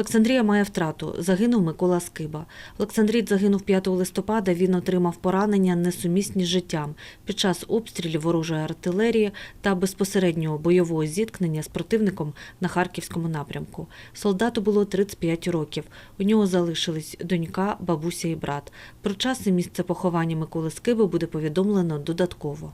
Олександрія має втрату. Загинув Микола Скиба. Олександріт загинув 5 листопада. Він отримав поранення несумісні з життям під час обстрілів ворожої артилерії та безпосереднього бойового зіткнення з противником на харківському напрямку. Солдату було 35 років. У нього залишились донька, бабуся і брат. Про час і місце поховання Миколи Скиби буде повідомлено додатково.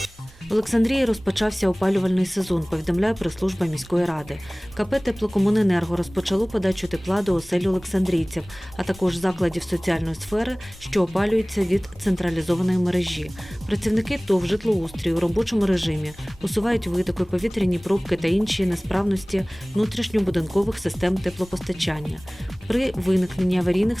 В Олександрії розпочався опалювальний сезон, повідомляє прес-служба міської ради. КП «Теплокомуненерго» розпочало подачу тепла до осель олександрійців, а також закладів соціальної сфери, що опалюються від централізованої мережі. Працівники ТОВ житлоустрій у робочому режимі усувають витоки, повітряні пробки та інші несправності внутрішньобудинкових систем теплопостачання. При виникненні аварійних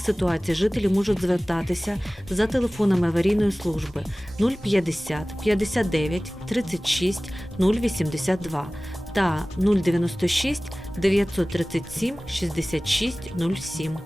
ситуацій жителі можуть звертатися за телефонами аварійної служби 050 59 36 082 та 096 937 66 07.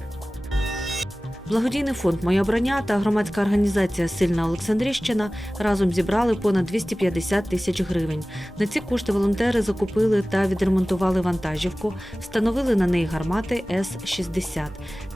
Благодійний фонд Моя броня та громадська організація Сильна Олександрівщина разом зібрали понад 250 тисяч гривень. На ці кошти волонтери закупили та відремонтували вантажівку, встановили на неї гармати С-60.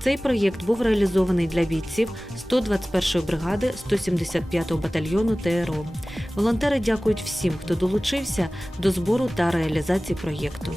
Цей проєкт був реалізований для бійців 121-ї бригади 175-го батальйону ТРО. Волонтери дякують всім, хто долучився до збору та реалізації проєкту.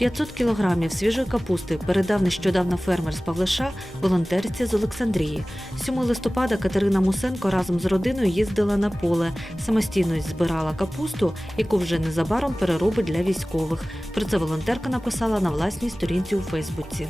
500 кілограмів свіжої капусти передав нещодавно фермер з Павлиша волонтерці з Олександрії. 7 листопада Катерина Мусенко разом з родиною їздила на поле, самостійно збирала капусту, яку вже незабаром переробить для військових. Про це волонтерка написала на власній сторінці у Фейсбуці.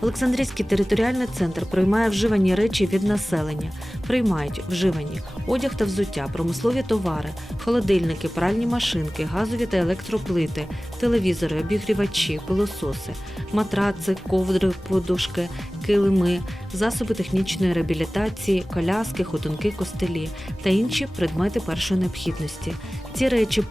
Олександрійський територіальний центр приймає вживані речі від населення. Приймають вживані одяг та взуття, промислові товари, холодильники, пральні машинки, газові та електроплити, телевізори, обігрівачі, пилососи, матраци, ковдри, подушки, килими, засоби технічної реабілітації, коляски, ходунки, костелі та інші предмети першої необхідності. Ці речі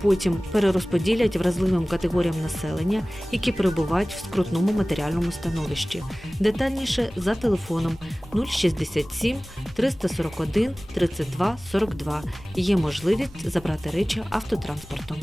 потім перерозподілять вразливим категоріям населення, які перебувають в скрутному матеріальному становищі. Детальніше за телефоном 067 341 32 42. Є можливість забрати речі автотранспортом.